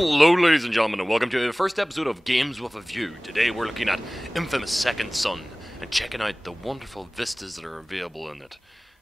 Hello, ladies and gentlemen, and welcome to the first episode of Games with a View. Today we're looking at Infamous Second Son and checking out the wonderful vistas that are available in it,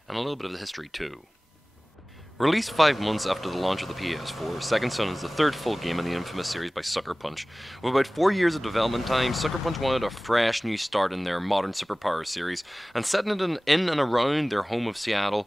and a little bit of the history too. Released five months after the launch of the PS4, Second Son is the third full game in the Infamous series by Sucker Punch. With about four years of development time, Sucker Punch wanted a fresh new start in their modern superpower series, and setting it in, in and around their home of Seattle,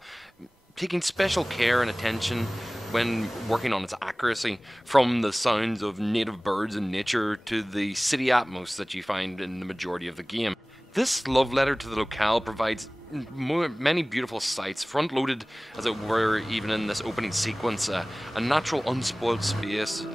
taking special care and attention when working on its accuracy, from the sounds of native birds and nature to the city atmos that you find in the majority of the game. This love letter to the locale provides many beautiful sights, front loaded as it were, even in this opening sequence. Uh, a natural, unspoiled space,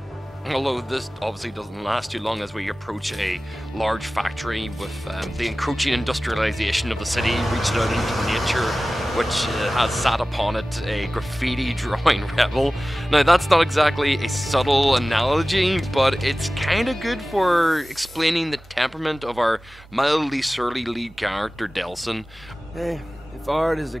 Although this obviously doesn't last too long as we approach a large factory with um, the encroaching industrialization of the city reaching out into nature, which uh, has sat upon it a graffiti drawing rebel. Now, that's not exactly a subtle analogy, but it's kind of good for explaining the temperament of our mildly surly lead character, Delsin. Hey, if art is a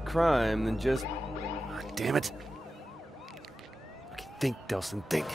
crime, then just. Oh, damn it. Okay, think, Delsin, think.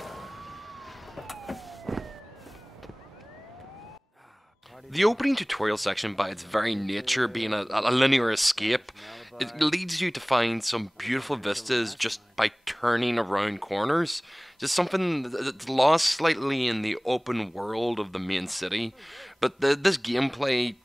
The opening tutorial section, by its very nature being a, a, linear escape, it leads you to find some beautiful vistas just by turning around corners. Just something that's lost slightly in the open world of the main city. But the, this gameplay,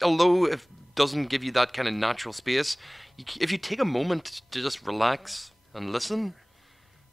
although it doesn't give you that kind of natural space, if you take a moment to just relax and listen,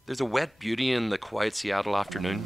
there's a wet beauty in the quiet Seattle afternoon.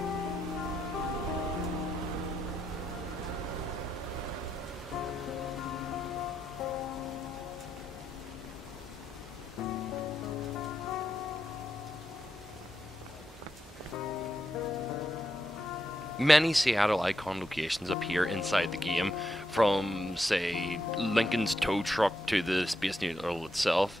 Many Seattle icon locations appear inside the game, from, say, Lincoln's tow truck to the Space Needle itself.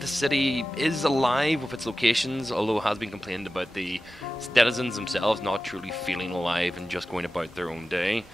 The city is alive with its locations, although it has been complained about the citizens themselves not truly feeling alive and just going about their own day.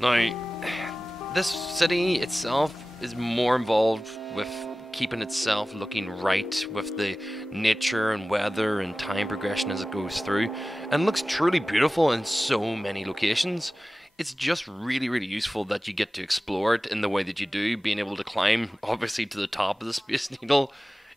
Now, this city itself is more involved with keeping itself looking right with the nature and weather and time progression as it goes through, and looks truly beautiful in so many locations. It's just really, really useful that you get to explore it in the way that you do, being able to climb, obviously, to the top of the Space Needle,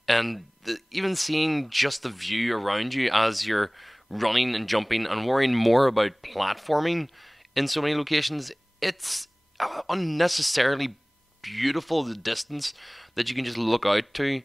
and the, even seeing just the view around you as you're running and jumping and worrying more about platforming in so many locations. It's uh, unnecessarily beautiful the distance that you can just look out to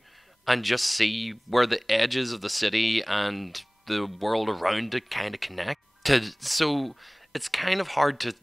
and just see where the edges of the city and the world around it kind of connect. To, so it's kind of hard to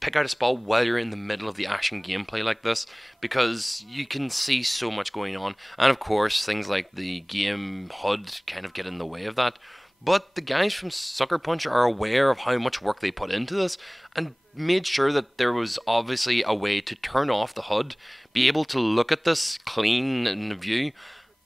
pick out a spot while you're in the middle of the action gameplay like this because you can see so much going on. And of course, things like the game HUD kind of get in the way of that. But the guys from Sucker Punch are aware of how much work they put into this and made sure that there was obviously a way to turn off the HUD, be able to look at this clean in view,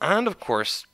and of course,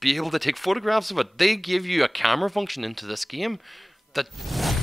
be able to take photographs of it. They give you a camera function into this game that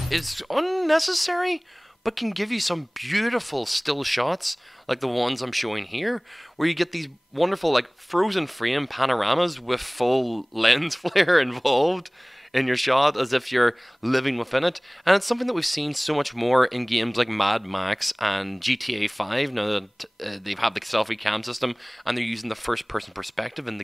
is unnecessary, but can give you some beautiful still shots like the ones I'm showing here, where you get these wonderful like frozen frame panoramas with full lens flare involved in your shot as if you're living within it. And it's something that we've seen so much more in games like Mad Max and GTA 5 now that uh, they've had the selfie cam system and they're using the first person perspective in the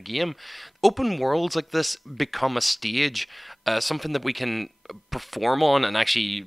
game. Open worlds like this become a stage, uh, something that we can perform on and actually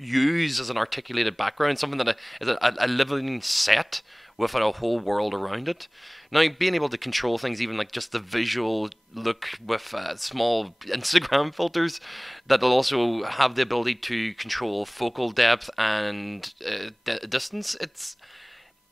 use as an articulated background, something that is a, a, living set with a whole world around it. Now, being able to control things, even like just the visual look with uh, small Instagram filters, that'll also have the ability to control focal depth and uh, d- distance. It's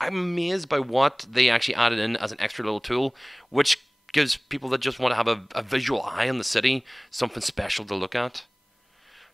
I'm amazed by what they actually added in as an extra little tool, which gives people that just want to have a, a visual eye on the city something special to look at.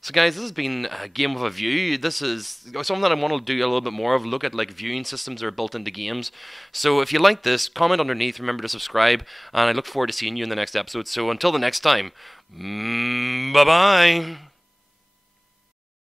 So, guys, this has been a game with a view. This is something that I want to do a little bit more of. Look at like viewing systems that are built into games. So, if you like this, comment underneath. Remember to subscribe, and I look forward to seeing you in the next episode. So, until the next time, mm, bye bye.